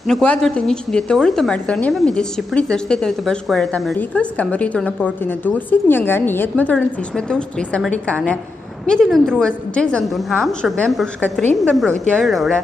Në kuadër të njëqind vjetorit të marrëdhënieve midis Shqipërisë dhe Shteteve të Bashkuara të Amerikës, ka mbërritur në portin e Durrësit një nga anijet më të rëndësishme të ushtrisë amerikane. Mjeti lundrues Jason Dunham shërben për shkatërrim dhe mbrojtje ajrore.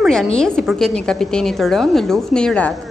Emri i anijes i përket një kapiteni të rënë në luftë në Irak.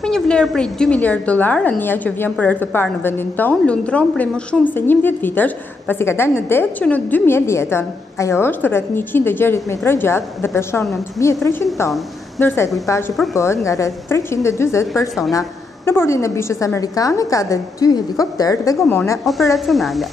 Me një vlerë prej dy miliardë dollarë, anija që vjen për herë të parë në vendin tonë, lundron prej më shumë se njëmbëdhjetë vitesh, pasi ka dalë në det që në dy mijë e dhjetën. Ajo është rreth njëqind e gjashtëdhjetë metra e gjatë dhe peshon nëntë mijë e treqind ton, ndërsa ekuipazhi përbohet nga rreth treqind e dyzet persona. Në bordin e bishës amerikane ka dhe dy helikopterë dhe gomone operacionale.